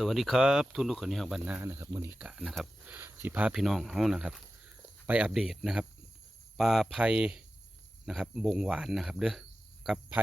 สวัสดีครับทุนทุกคนที่ของบรรณานะครับมือนิกะนะครับสิพาพี่น้องเขานะครับ ไปอัปเดตนะครับปลาไพนะครับบงหวานนะครับเด้อกับไพ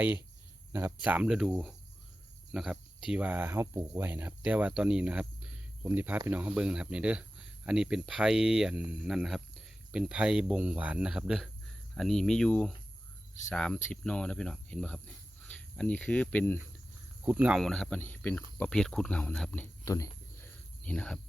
นะครับสามฤดูนะครับที่ว่าเขาปลูกไว้นะครับ แต่ว่าตอนนี้นะครับ ผมจะพาพี่น้องเขาเบิ่งนะครับนี่เด้ออันนี้เป็นไพอันนั่นนะครับ เป็นไพบงหวานนะครับเด้ออันนี้มีอยู่สามสิบนอนะพี่น้องเห็นไหมครับ อันนี้คือเป็น คุดเงานะครับ อันนี้เป็นประเภทคุดเงานะครับนี่ตัวนี้นี่นะครับ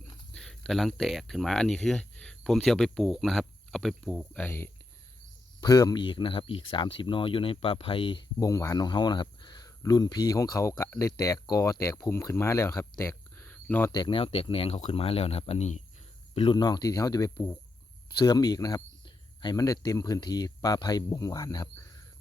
กำลังแตกขึ้นมา อันนี้คือผมจะเอาไปปลูกนะครับ เอาไปปลูกไอ้เพิ่มอีกนะครับ อีก 30นออยู่ในปลาไพบงหวานของเขานะครับ รุ่นพีของเขาก็ได้แตกกอแตกภูมิขึ้นมาแล้วครับ แตกนอแตกแนวแตกแหนงเขาขึ้นมาแล้วนะครับ อันนี้เป็นรุ่นน้องที่เขาจะไปปลูกเสริมอีกนะครับ ให้มันได้เต็มพื้นที่ปลาไพบงหวานนะครับ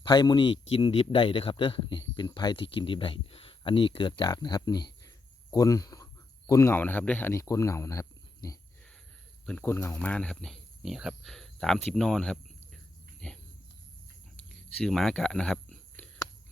ไผ่มูนี่กินดิบได้เด้อครับเด้อนี่เป็นไผ่ที่กินดิบได้ อันนี้เกิดจากนะครับนี่ก้นก้นเหงานะครับเด้ออันนี้ก้นเหงานะครับนี่เป็นก้นเหงามานะครับนี่นี่ครับสามสิบนอนครับนี่ซื้อหมากะนะครับ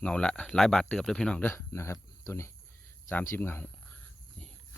เหงาละหลายบาทเติบเลยพี่น้องเด้อนะครับ ตัวนี้สามสิบเหงา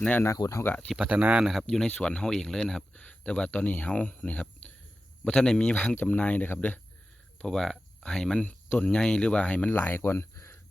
ในอนาคตเขากะที่พัฒนานะครับ อยู่ในสวนเขาเองเลยนะครับ แต่ว่าตอนนี้เขานี่ครับบ่ท่านได้มีวางจำหน่ายเลยครับเด้อเพราะว่าให้มันต้นใหญ่หรือว่าให้มันหลายก่อน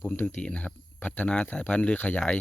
ผมถึงตีนะครับ พัฒนาสายพันธุ์หรือขยาย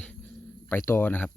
ไปต่อนะครับ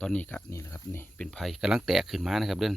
ตอนนี้ก็นี่นะครับนี่เป็นไผ่กำลังแตกขึ้นมานะครับเด่น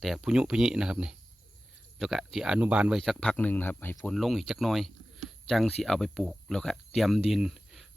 แตกพุยุพุยินะครับนี่แล้วก็ที่อนุบาลไว้สักพักหนึ่งนะครับ ให้ฝนลงอีกจักน่อย จังสิเอาไปปลูก แล้วก็เตรียมดิน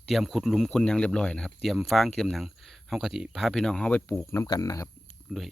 เตรียมขุดหลุมคุณยังเรียบร้อยนะครับเตรียมฟางเตรียมหนังเขาก็ที่พาพี่น้องเขาไปปลูกน้ำกันนะครับด้วย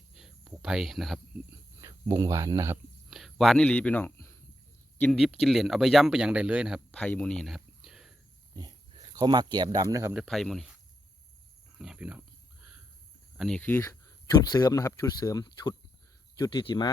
ปลูกไผ่นะครับบงหวานนะครับหวานนี่หลีพี่น้องกินดิบกินเหรียญเอาไปย้ำไปอย่างใดเลยนะครับไผ่มูนีนะครับ เขามาแกบดำนะครับด้วยไผ่มูนี่นี่พี่น้อง อันนี้คือชุดเสริมนะครับ ชุดเสริมชุดชุดที่จิมา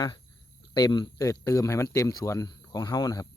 เต็มเออเติมให้มันเต็มสวนของเฮานะครับ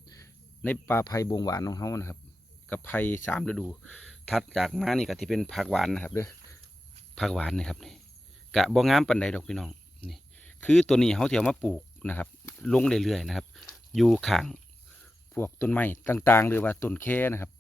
ในปลาไผ่บงหวานของเฮานะครับ กับไผ่สามฤดู ทัดจากมานี่ก็ที่เป็นผักหวานนะครับเด้อผักหวานนะครับนี่กะบ่งามปันใดดอกพี่น้องนี่ คือตัวนี้เขาเที่ยวมาปลูกนะครับ ลงเรื่อยๆนะครับ อยู่ข้างพวกต้นไม้ต่างๆ หรือว่าต้นแค่นะครับ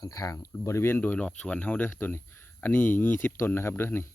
ข้างๆบริเวณโดยรอบสวนเฮาเด้อต้นนี้ อันนี้ยี่สิบต้นนะครับเด้อนี่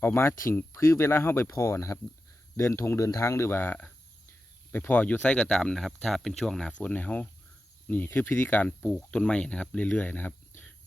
เอามาทิ้งคือเวลาเฮาไปพ่อนะครับ เดินทงเดินทางหรือว่า ไปพ่ออยู่ไซก็ตามนะครับ ถ้าเป็นช่วงหนาฝนในยเฮานี่คือพิธีการปลูกต้นไม้นะครับเรื่อยๆนะครับ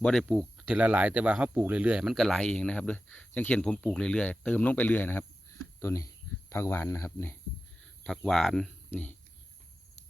บ่ได้ปลูกเทละหลายแต่ว่าเฮาปลูกเรื่อยๆมันก็หลายเองนะครับเด้อจังเขียนผมปลูกเรื่อยๆเติมลงไปเรื่อยนะครับ ตัวนี้ผักหวานนะครับนี่ผักหวานนี่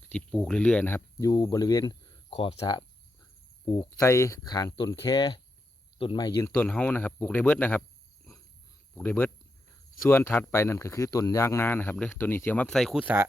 ที่ปลูกเรื่อยๆนะครับ อยู่บริเวณขอบสระ ปลูกใส่ขางต้นแค่ต้นไม้ยืนต้นเฮานะครับ ปลูกได้เบิดนะครับ ปลูกได้เบิด ส่วนถัดไปนั่นก็คือต้นยางนานะครับเด้อตัวนี้เสียมาใส่คุสะ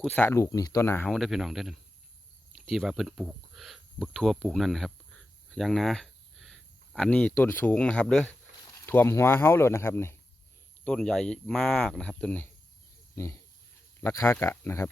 คุสะลูกนี่ต้นหนาเฮาได้พี่น้องได้นั่นที่ว่าเพิ่นปลูกบึกทั่วปลูกนั่นนะครับยางนาอันนี้ต้นสูงนะครับเด้อท่วมหัวเฮาเลยนะครับนี่ต้นใหญ่มากนะครับต้นนี้นี่ราคากะนะครับ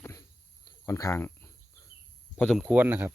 ค่อนข้าง พอสมควรนะครับ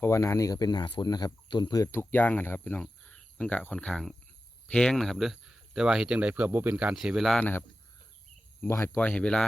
เพราะว่านานี่ก็เป็นหนาฝนนะครับต้นพืชทุกอย่างนะครับพี่น้องมันก็ค่อนข้างแพงนะครับเด้อแต่ว่าเหตุจังใดเพื่อบ่เป็นการเสียเวลานะครับบ่ให้ปล่อยให้เวลา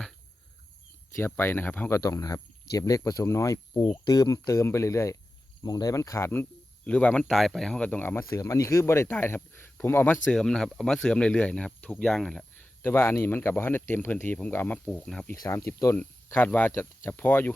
เสียไปนะครับเขาก็ต้องนะครับเก็บเล็กผสมน้อยปลูกเติมเติมไปเรื่อยๆมองใดมันขาดมันหรือว่ามันตายไปเขาก็ต้องเอามาเสริม อันนี้คือบ่ได้ตายครับ ผมเอามาเสริมนะครับเอามาเสริมเรื่อยๆนะครับทุกอย่างนั่นแหละแต่ว่าอันนี้มันกับว่าได้เต็มพื้นที่ผมก็เอามาปลูกนะครับ อีกสามสิบต้น คาดว่าจะจะพออยู่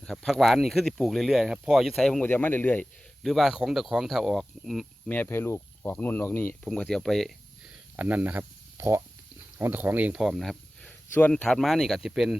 นะครับผักหวานนี่คือสิปลูกเรื่อยๆครับพ่อยุ้ใส่ผมก็จะมาเรื่อยๆหรือว่าของแต่ของถ้าออกแม่เพลูกออกนุ่นออกนี่ผมก็จะเอาไปอันนั้นนะครับ เพาะของแต่ของเองพร้อมนะครับ ส่วนถัดมานี่ก็จะเป็น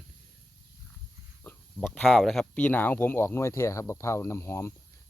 บักพร้าวนะครับ ปีหนาของผมออกน่วยเท่ครับ บักพร้าวน้ำหอม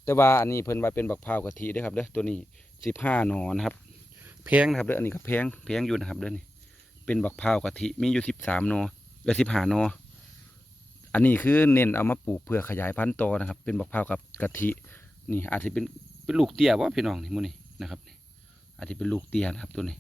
แต่ว่าอันนี้เพิ่นว่าเป็นบักพร้าวกะทิด้อครับเด้อตัวนี้สิบห้าหนอนะครับแพงนะครับเด้ออันนี้ก็แพงแพงอยู่นะครับเด้อนี่เป็นบักพร้าวกะทิมีอยู่สิบสามหนอหรือสิบห้าหนอ อันนี้คือเน้นเอามาปลูกเพื่อขยายพันธุ์ต่อนะครับ เป็นบักพร้าวกับกะทินี่อาจจะเป็นเป็นลูกเตี้ยว่าพี่น้องนี่มูนี่นะครับนี่อาจจะเป็นลูกเตี้ยนะครับตัวนี้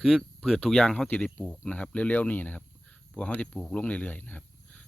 คือพืชทุกอย่างเขาจะได้ปลูกนะครับเร็วๆนี่นะครับพว่าเขาจะปลูกลงเรื่อยๆนะครับ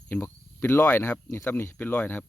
เห็นบอกเป็นร้อยนะครับนี่ซ้ำนี่เป็นร้อยนะครับ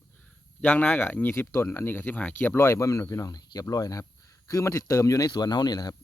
ยางนากะยี่สิบต้นอันนี้ก็สิบห้าเกียบร้อยว่ามันบ่พี่น้องนี่เกียบร้อยนะครับ คือมันติดเติมอยู่ในสวนเขานี่แหละครับ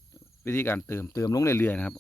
วิธีการเติมเติมลงเรื่อยๆนะครับ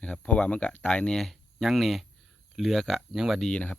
นะครับ เพราะว่ามันก็ตายแน่ยังแน่เหลือกะยังว่าดีนะครับ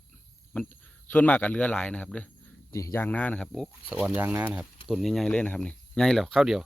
ส่วนมากก็เหลือหลายนะครับเด้อนี่ยางนานะครับโอ้สะออนยางนานะครับต้นใหญ่ๆเลยนะครับนี่ใหญ่แล้วข้าวเดียว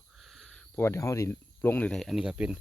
เพราะว่าเดี๋ยวเขาสิลงเลยๆอันนี้ก็เป็น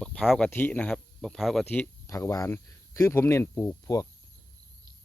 บักพร้าวกะทินะครับบักพร้าวกะทิผักหวาน คือผมเน้นปลูกพวก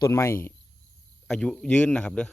ต้นไม้อายุยืนนะครับเด้อ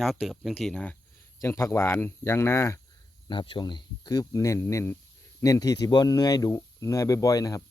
ยาวเติบยังที่นะจังผักหวานยางนานะครับช่วงนี้คือเน้นเน้นเน้นที่ที่บ่เหนื่อยดุเหนื่อยบ่อยๆนะครับ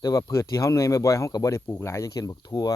แต่ว่าพืชที่เขาเหนื่อยบ่อยๆเขาก็บ่ได้ปลูกหลายอย่างเช่นบักทั่ว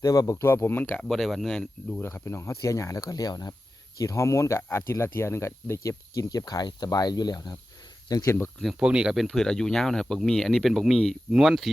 แต่ว่าบักทั่วผมมันก็บ่ได้ว่าเหนื่อยดูแล้วครับพี่น้องเขาเสียหญ้าแล้วก็แล้วนะครับฉีดฮอร์โมนก็อาทิตย์ละเทียหนึงก็ได้เก็บกินเก็บขายสบายอยู่แล้วนะครับอย่างเช่นบักพวกนี้ก็เป็นพืชอายุยาวนะครับบักมี อันนี้เป็นบักมีนวลสี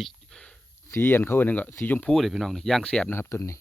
สีอันเขาเอิ้นก็สีชมพูเลยพี่น้องนี่ย่างเสียบนะครับต้นนี้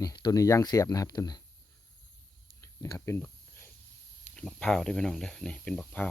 นี่ต้นนี้ย่างเสียบนะครับต้นนี้นี่ครับเป็นบักบักพร้าวเด้พี่น้องเด้อนี่เป็นบักพร้า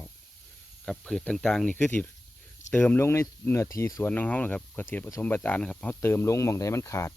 กับพืชต่างๆ นี่คือที่เติมลงในเนื้อที่สวนของเขานะครับเกษตรผสมผสานนะครับเขาเติมลงมองใดมันขาด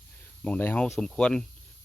มองใดเฮาสมควร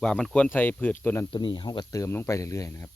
ว่ามันควรใส่พืชตัวนั้นตัวนี้เฮาก็เติมลงไปเรื่อยๆนะครับ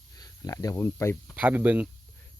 ละเดี๋ยวผมไปพาไปเบิ่ง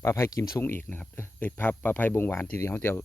ปลาไผ่กิมซุ้งอีกนะครับเอ้ยเอ้ยพาปลาไผ่บงหวานทีเดียวเฮาจะเอา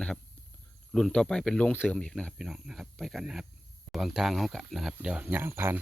นะครับรุ่นต่อไปเป็นโรงเสริมอีกนะครับพี่น้องนะครับ ไปกันนะครับวางทางเฮากะนะครับ เดี๋ยวย่างพัน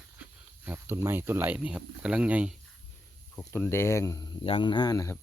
นะครับต้นไม้ต้นไหลนี่ครับกำลังใหญ่พวกต้นแดงยางหน้านะครับ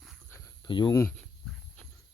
พยุง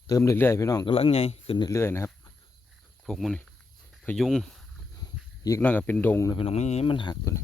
เติมเรื่อยๆพี่น้องกำลังใหญ่ขึ้นเรื่อยๆนะครับพวกมันพยุง อีกน้อยก็เป็นดงเลยพี่น้องไม่มันหักตัวนี้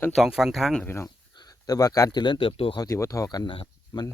ทั้งสองฝั่งทางเลยพี่น้อง แต่ว่าการเจริญเติบโตเขาถือว่าทอกันนะครับ มัน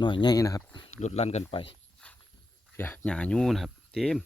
หน่อยใหญ่นะครับลดลั่นกันไปเสียหญ้ายูนะครับ เต็ม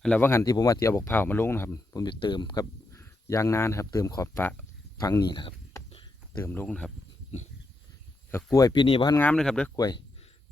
อันแล้วว่าหันที่ผมว่าจะเอาบอกเผามาลงนะครับ ผมจะเติมครับยางนานครับ เติมขอบฟ้าฟังนี้นะครับ เติมลงนะครับนี่กล้วยปีนี้พันงามเลยครับเด้อกล้วย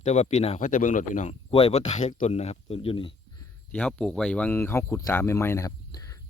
แต่ว่าปีหน้าเขาจะเบิ่งรถพี่น้อง กล้วยพ่อตายยักต้นนะครับต้นอยู่นี่ ที่เขาปลูกไว้วังเขาขุดสาใหม่ๆนะครับ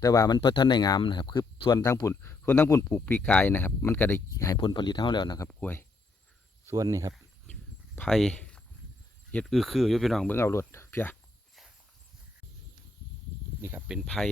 แต่ว่ามันเพิ่ทันได้งามนะครับ คือส่วนทั้งพุ่นส่วนทั้งพุ่นปลูกปีกายนะครับ มันก็ได้ให้ผลผลิตเท่าแล้วนะครับกล้วย ส่วนนี้ครับไผ่เฮ็ดอือคืออยู่พี่น้องเบิ่งเอารถเพียนี่ครับเป็นไผ่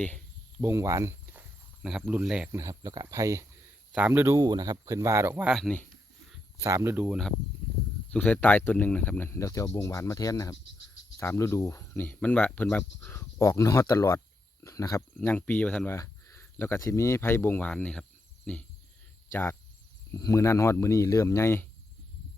บงหวานนะครับ รุ่นแรกนะครับ แล้วก็ไผ่สามฤดูนะครับเพิ่นว่าดอกว่านี่สามฤดูนะครับสงสัยตายตัวหนึ่งนะครับนั่นเดี๋ยวจะเอาบงหวานมาแทนนะครับ สามฤดูนี่มันว่าเพิ่นว่าออกนอตลอดนะครับยังปีว่าท่านว่า แล้วก็สิมีไผ่บงหวานนี่ครับนี่จากมือนั้นฮอดมือนี้เริ่มใหญ่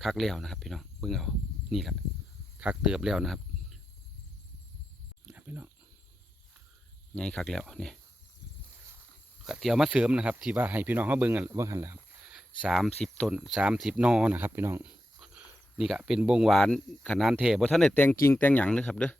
คักแล้วนะครับพี่น้องเบิ่งเอานี่แหละคักเติบแล้วนะครับพี่น้องใหญ่คักแล้วนี่ก็เดี๋ยวมาเสริมนะครับ ที่ว่าให้พี่น้องเขาเบิ่งกันเบิ่งหันแล้วสามสิบต้นสามสิบนอนะครับ พี่น้อง นี่ก็เป็นบงหวานขนาดเทบ่ท่านได้แต่งกิ่งแต่งหยังเลยครับเด้อ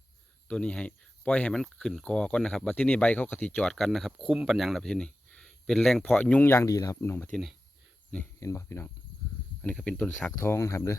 ตัวนี้ให้ปล่อยให้มันขึ้นกอก่อนนะครับบัดที่นี่ใบเขาก็สิจอดกันนะครับคุ้มปัญญังแล้วบัดที่นี่เป็นแรงเพาะยุงอย่างดีแล้วครับน้องบัดที่นี่นี่เห็นบ่พี่น้อง อันนี้ก็เป็นต้นสากทองครับเด้อ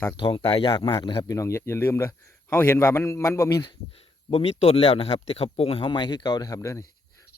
สากทองตายยากมากนะครับพี่น้องอย่าอย่าลืมเด้อเขาเห็นว่ามันมันบ่มีบ่มีต้นแล้วนะครับแต่เขาปลูกให้เขาใหม่คือเก่านะครับเด้อนี่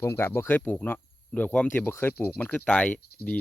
ผมก็บ่เคยปลูกเนาะด้วยความที่บ่เคยปลูกมันคือตายดี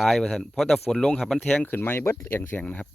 ตายว่านเพราะแต่ฝนลงครับมันแทงขึ้นใหม่เบิดเอียงเสียงนะครับ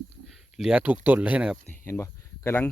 เหลือถูกต้นเลยนะครับเห็นบ่กำลัง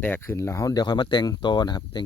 แตกขึ้นแล้วเขาเดี๋ยวค่อยมาแต่งตอนะครับแต่ง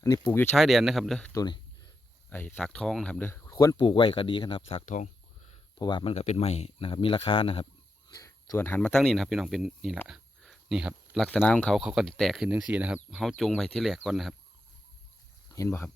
อันนี้ปลูกอยู่ชายแดนนะครับเด้อตัวนี้ไอ้สากทองนะครับเด้อควรปลูกไว้ก็ดีครับสากทอง เพราะว่ามันก็เป็นไม้นะครับ มีราคานะครับ ส่วนหันมาทั้งนี้นะครับพี่น้องเป็นนี่ละนี่ครับลักษณะของเขาเขาก็แตกขึ้นทั้งสี่นะครับเขาจงไว้ที่แรกก่อนนะครับ เห็นบ่ครับ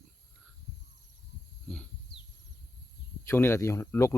ช่วงนี้ก็ที่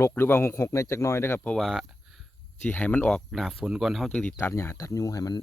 ลกๆหรือว่าหกๆในจักหน้อยนะครับ เพราะว่า ที่ให้มันออกหน้าฝนก่อนเขาจึงติดตัดหญ้าตัดยูให้มัน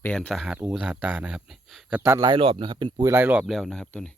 แปลนสะอาดอูสะอาดตานะครับนี่ก็ตัดหลายรอบนะครับ เป็นปุ๋ยหลายรอบแล้วนะครับ ตัวนี้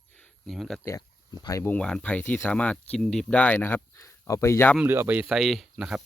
นี่มันก็แตกไผ่บงหวานไผ่ที่สามารถกินดิบได้นะครับ เอาไปย้ำหรือเอาไปใส่นะครับ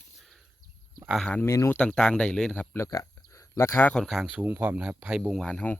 อาหารเมนูต่างๆได้เลยนะครับ แล้วก็ราคาค่อนข้างสูงพร้อมนะครับไผ่บงหวานเฮา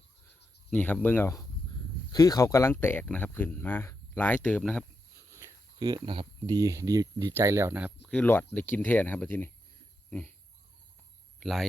นี่ครับเบิ่งเอาคือเขากำลังแตกนะครับขึ้นมาหลายเติมนะครับ คือนะครับดีดีดีใจแล้วนะครับ คือหลอดได้กินแท้นะครับแบบที่นี่ หลาย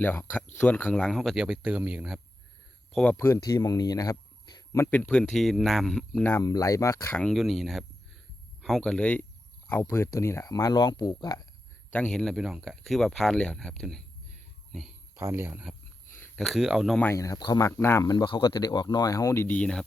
แล้วส่วนข้างหลังเขาก็จะเอาไปเติมอีกนะครับ เพราะว่าพื้นที่มองนี้นะครับ มันเป็นพื้นที่น้ำน้ำไหลมาขังอยู่นี่นะครับเขาก็เลยเอาพืชตัวนี้แหละมาลองปลูกอะจังเห็นเลยพี่น้องก็คือว่าพานแล้วนะครับตัวนี้นี่พานแล้วนะครับ ก็คือเอาหน่อไม้นะครับ เขาหมักน้ำมันบอกเขาก็จะได้ออกน้อยเขาดีๆนะครับ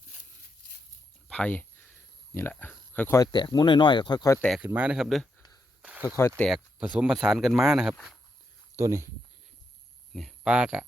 ไผ่นี่แหละ ค่อยๆแตกมุ้นน้อยๆก็ค่อยๆแตกขึ้นมานะครับเด้อค่อยๆแตกผสมผสานกันมานะครับ ตัวนี้นี่ป้ากะ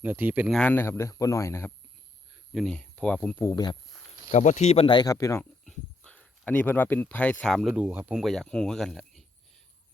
เนื้อทีเป็นงานนะครับเด้อบ่หน้อยนะครับ อยู่นี่เพราะว่าผมปลูกแบบกับว่าทีปันไดครับพี่น้องอันนี้เพิ่นว่าเป็นไผ่สามฤดูครับ ผมก็อยากฮู้คือกันแหละนี่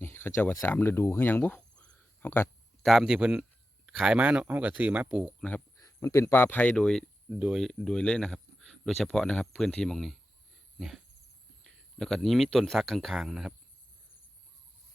นี่เขาจะว่าสามฤดูคือยังบุเขาก็ตามที่เพิ่นขายมาเนาะเขาก็ซื้อมาปลูกนะครับ มันเป็นปลาไผ่โดยโดยโดยเลยนะครับ โดยเฉพาะนะครับพื้นที่มองนี้เนี่ยแล้วก็นี้มีต้นซักข้างๆนะครับ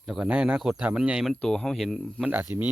แล้วก็ในอนาคตถ้ามันใหญ่มันโตเขาเห็นมันอาจจะมี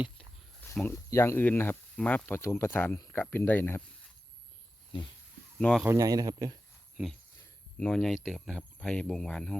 มองอย่างอื่นนะครับ มาผสมประสานกะเป็นได้นะครับ นี่นอเขาใหญ่นะครับเด้อนี่นอใหญ่เติบนะครับไผ่บงหวานเขา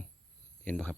เห็นปะครับ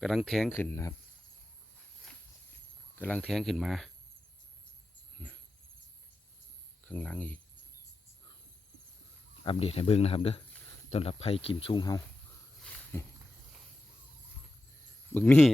กำลังแทงขึ้นนะครับกำลังแทงขึ้นมาข้างหลังอีก อัปเดตให้เบิ่งนะครับเด้อตอนรับไผ่กิมซุงเฮาบึกมี่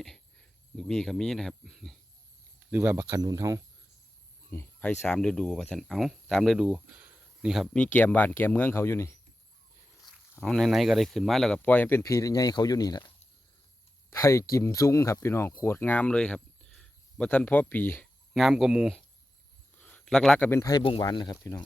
บึกมี่กับมีนะครับ หรือว่าบักขนุนเฮาไผ่สามฤดูว่าท่านเอาสามฤดู นี่ครับ มีแกมบ้านแกมเมืองเขาอยู่นี่ เอาไหนๆก็ได้ขึ้นมาแล้วก็ปล่อยให้เป็นพีใหญ่เขาอยู่นี่แหละไผ่กิมซุ้งครับพี่น้องโคตรงามเลยครับบ่ทันพ่อปีงามกว่ามูลักๆก็เป็นไผ่บงหวานนะครับพี่น้อง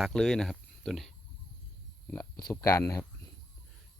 ลักๆเลยนะครับ ตัวนี้ประสบการณ์นะครับ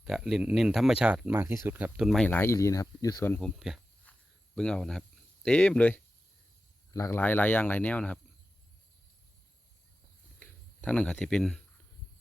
ก็เล่นเน้นธรรมชาติมากที่สุดครับต้นไม้หลายอีลีนะครับยู่สวนผมเพียเบิ่งเอานะครับ เต็มเลย หลากหลายหลายอย่างหลายแนวนะครับทั้งนั้นก็จะเป็น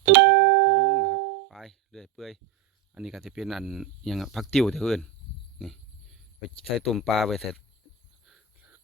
ยุงนะครับไปเรื่อยเปื่อยอันนี้ก็จะเป็นอันอยังอะผักติ้วเถอะเอิ้นนี่ไปใส่ต้มปลาไปใส่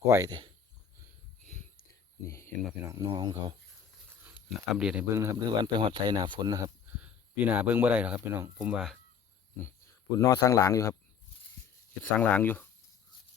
ก้อยเถอะนี่เห็นไหมพี่น้องน้องของเขาอัปเดตให้เบิ้งนะครับเรื่อวันไปหอดใส่หนาฝนนะครับ ปีหนาเบิ้งบ่ได้หรอกครับพี่น้องผมว่านี่ปุ่นนอสังหลางอยู่ครับเห็ดสังหลางอยู่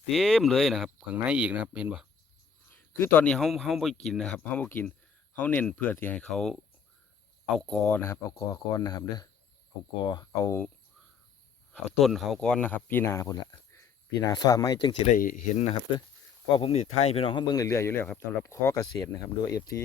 เต็มเลยนะครับข้างในอีกนะครับเห็นบ่คือตอนนี้เขาเขาบ่กินนะครับเขาบ่กินเขาเน้นเพื่อที่ให้เขาเอากอนะครับ เอากอก้อนนะครับเด้อเอากอเอา เอาต้นเขาก้อนนะครับ ปีนาพุ่นละปีนาฟ้าไม้จังสิได้เห็นนะครับเด้อเพราะผมนี่ไทยพี่น้องเขาเบิ่งเรื่อยๆอยู่แล้วครับสำหรับข้อเกษตรนะครับด้วยเอฟซี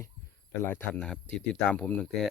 หลายๆท่านนะครับที่ติดตามผมตั้งแต่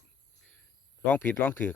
ร้องผิดร้องถือ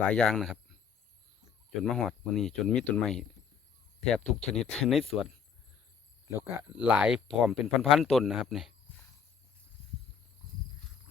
หลายอย่างนะครับ จนมาหอดมันนี้จนมีต้นไม้แทบทุกชนิดในสวนแล้วก็หลายพร้อมเป็นพันๆต้นนะครับเนี่ย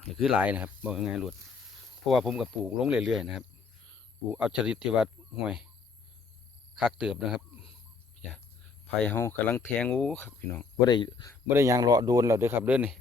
นี่คือหลายนะครับบอกยังไงหลุดเพราะว่าผมกับปลูกลงเรื่อยๆนะครับปลูกเอาชนิดที่ว่าห่วยคักเติบนะครับอย่าไผ่เฮากำลังแทงโอ้ครับพี่น้องบ่ได้บ่ได้ยางเลาะโดนเราเด้อครับเด้อนี่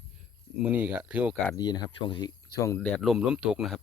มื้อนี้ก็ถือโอกาสดีนะครับ ช่วงช่วงแดดลมลมตกนะครับ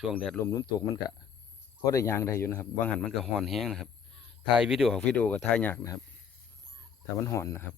ช่วงแดดลมลมตกมันก็พอได้ยางได้อยู่นะครับบางหันมันก็ห่อนแห้งนะครับถ่ายวิดีโอของวิดีโอก็ถ่ายยากนะครับถ้ามันห่อนนะครับ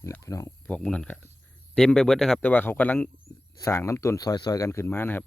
นี่แหละพี่น้องพวกมุนันก็เต็มไปเบิดนะครับ แต่ว่าเขากำลังสร้างน้ำต้นซอยๆกันขึ้นมานะครับ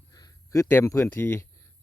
คือเต็มพื้นที่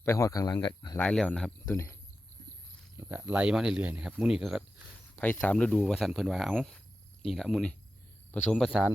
ไปหอดข้างหลังก็หลายแล้วนะครับ ตัวนี้แล้วก็ไหลมาเรื่อยๆนะครับมูนี่ก็ไผ่สามฤดูวสันเพิ่นว่าเอานี่แหละมูนี่ผสมผสาน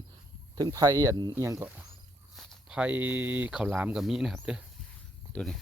ถึงไผ่อันอิหยังก็ ไผ่ข้าวหลามกับมีนะครับเด้อตัวนี้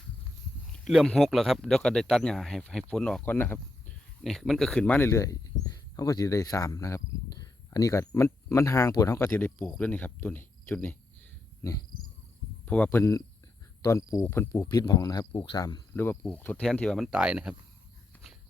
เริ่มหกแล้วครับเดี๋ยวก็ได้ตัดหญ้าให้ให้ฝนออกก่อนนะครับนี่มันก็ขึ้นมาเรื่อยๆเขาก็จะได้สามนะครับ อันนี้ก็มันมันห่างปวดเขาก็จะได้ปลูกแล้วนี่ครับตัวนี้จุดนี้นี่เพราะว่าเพิ่นตอนปลูกเพิ่นปลูกพิษหมองนะครับ ปลูกซ้ำหรือว่าปลูกทดแทนที่ว่ามันตายนะครับ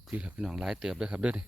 พี่ครับพี่น้องหลายเติบด้วยครับเด้อนี่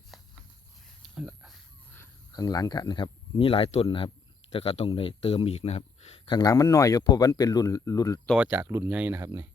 ข้างหลังกันนะครับ มีหลายต้นนะครับ แต่ก็ต้องได้เติมอีกนะครับ ข้างหลังมันน้อยอยู่เพราะมันเป็นรุ่นรุ่นต่อจากรุ่นใหญ่นะครับนี่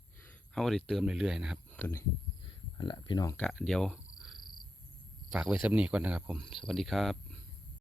เขาก็ได้เติมเรื่อยๆนะครับตัวนี้อันละพี่น้องกะเดี๋ยวฝากไว้สำนีก่อนนะครับผม สวัสดีครับ